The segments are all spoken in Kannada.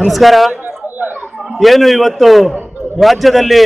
ನಮಸ್ಕಾರ. ಏನು ಇವತ್ತು ರಾಜ್ಯದಲ್ಲಿ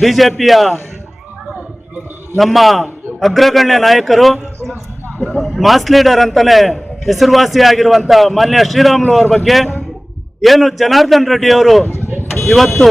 ಬಿ ಜೆ ಪಿಯ ನಮ್ಮ ಅಗ್ರಗಣ್ಯ ನಾಯಕರು, ಮಾಸ್ ಲೀಡರ್ ಅಂತಲೇ ಹೆಸರುವಾಸಿಯಾಗಿರುವಂಥ ಮಾನ್ಯ ಶ್ರೀರಾಮುಲು ಅವ್ರ ಬಗ್ಗೆ ಏನು ಜನಾರ್ದನ್ ರೆಡ್ಡಿ ಅವರು ಇವತ್ತು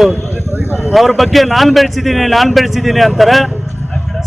ಅವ್ರ ಬಗ್ಗೆ ನಾನು ಬೆಳೆಸಿದ್ದೀನಿ ನಾನು ಬೆಳೆಸಿದ್ದೀನಿ ಅಂತಾರೆ.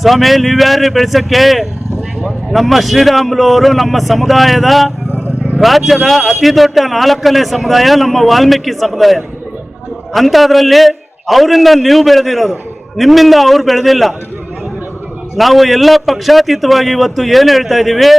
ಸ್ವಾಮಿ ನೀವ್ಯಾರು ಬೆಳೆಸೋಕ್ಕೆ ನಮ್ಮ ಶ್ರೀರಾಮುಲು ಅವರು ನಮ್ಮ ಸಮುದಾಯದ ರಾಜ್ಯದ ಅತಿ ದೊಡ್ಡ ನಾಲ್ಕನೇ ಸಮುದಾಯ ನಮ್ಮ ವಾಲ್ಮೀಕಿ ಸಮುದಾಯ. ಅಂಥದ್ರಲ್ಲಿ ಅವರಿಂದ ನೀವು ಬೆಳೆದಿರೋದು, ನಿಮ್ಮಿಂದ ಅವ್ರು ಬೆಳೆದಿಲ್ಲ. ನಾವು ಎಲ್ಲ ಪಕ್ಷಾತೀತವಾಗಿ ಇವತ್ತು ಏನು ಹೇಳ್ತಾ ಇದ್ದೀವಿ?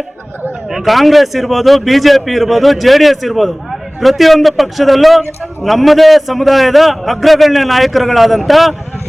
ಕಾಂಗ್ರೆಸ್ ಇರ್ಬೋದು ಬಿ ಜೆ ಪಿ ಇರ್ಬೋದು, ಜೆ ಡಿ ಎಸ್ ಇರ್ಬೋದು, ಪ್ರತಿಯೊಂದು ಪಕ್ಷದಲ್ಲೂ ನಮ್ಮದೇ ಸಮುದಾಯದ ಅಗ್ರಗಣ್ಯ ನಾಯಕರುಗಳಾದಂಥ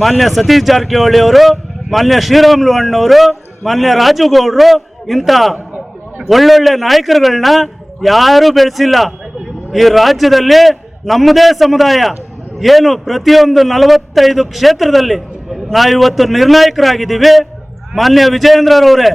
ಮಾನ್ಯ ಸತೀಶ್ ಜಾರಕಿಹೊಳಿ ಅವರು, ಮಾನ್ಯ ಶ್ರೀರಾಮುಲು ಅಣ್ಣವರು ಮಾನ್ಯ ರಾಜುಗೌಡರು ಇಂಥ ಒಳ್ಳೊಳ್ಳೆ ನಾಯಕರುಗಳನ್ನ ಯಾರೂ ಬೆಳೆಸಿಲ್ಲ. ಈ ರಾಜ್ಯದಲ್ಲಿ ನಮ್ಮದೇ ಸಮುದಾಯ. ಏನು ಪ್ರತಿಯೊಂದು ನಲವತ್ತೈದು ಕ್ಷೇತ್ರದಲ್ಲಿ ನಾವು ಇವತ್ತು ನಿರ್ಣಾಯಕರಾಗಿದ್ದೀವಿ. ಮಾನ್ಯ ವಿಜಯೇಂದ್ರರವರೇ,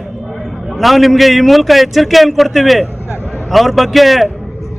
ನಾವು ನಿಮಗೆ ಈ ಮೂಲಕ ಎಚ್ಚರಿಕೆಯನ್ನು ಕೊಡ್ತೀವಿ. ಅವ್ರ ಬಗ್ಗೆ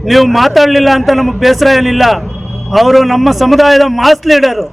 ನೀವು ಮಾತಾಡಲಿಲ್ಲ ಅಂತ ನಮಗೆ ಬೇಸರ ಏನಿಲ್ಲ. ಅವರು ನಮ್ಮ ಸಮುದಾಯದ ಮಾಸ್ ಲೀಡರು.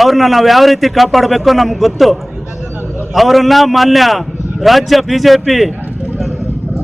ಅವ್ರನ್ನ ನಾವು ಯಾವ ರೀತಿ ಕಾಪಾಡಬೇಕೋ ನಮ್ಗೆ ಗೊತ್ತು. ಅವರನ್ನು ಮಾನ್ಯ ರಾಜ್ಯ ಬಿ ಜೆ ಪಿ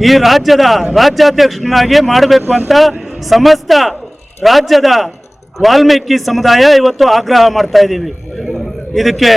ಈ ರಾಜ್ಯದ ರಾಜ್ಯಾಧ್ಯಕ್ಷನಾಗಿ ಮಾಡಬೇಕು ಅಂತ ಸಮಸ್ತ ರಾಜ್ಯದ ವಾಲ್ಮೀಕಿ ಸಮುದಾಯ ಇವತ್ತು ಆಗ್ರಹ ಮಾಡ್ತಾ ಇದ್ದೀವಿ. ಇದಕ್ಕೆ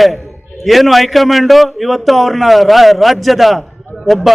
ಏನು ಹೈಕಮಾಂಡು, ಇವತ್ತು ಅವ್ರನ್ನ ರಾಜ್ಯದ ಒಬ್ಬ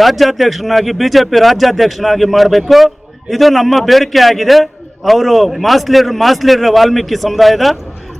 ರಾಜ್ಯಾಧ್ಯಕ್ಷನಾಗಿ ಬಿ ಜೆ ಪಿ ರಾಜ್ಯಾಧ್ಯಕ್ಷನಾಗಿ ಮಾಡಬೇಕು. ಇದು ನಮ್ಮ ಬೇಡಿಕೆ ಆಗಿದೆ. ಅವರು mass leader mass leader Valmiki ಸಮುದಾಯದ.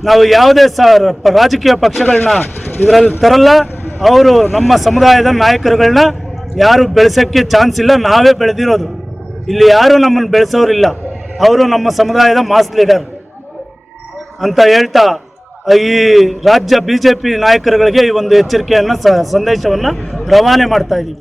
ನಾವು ಯಾವುದೇ ಸ, ರಾಜಕೀಯ ಪಕ್ಷಗಳನ್ನ ಇದರಲ್ಲಿ ತರಲ್ಲ. ಅವರು ನಮ್ಮ ಸಮುದಾಯದ ನಾಯಕರುಗಳನ್ನ ಯಾರು ಬೆಳೆಸೋಕ್ಕೆ ಚಾನ್ಸ್ ಇಲ್ಲ, ನಾವೇ ಬೆಳೆದಿರೋದು. ಇಲ್ಲಿ ಯಾರು ನಮ್ಮನ್ನು ಬೆಳೆಸೋರಿಲ್ಲ ಅವರು ನಮ್ಮ ಸಮುದಾಯದ ಮಾಸ್ ಲೀಡರ್ ಅಂತ ಹೇಳ್ತಾ ಈ ರಾಜ್ಯ ಬಿ ಜೆ ಪಿ ನಾಯಕರುಗಳಿಗೆ ಈ ಒಂದು ಎಚ್ಚರಿಕೆಯನ್ನು ಸಂದೇಶವನ್ನು ರವಾನೆ ಮಾಡ್ತಾ ಇದ್ದೀವಿ.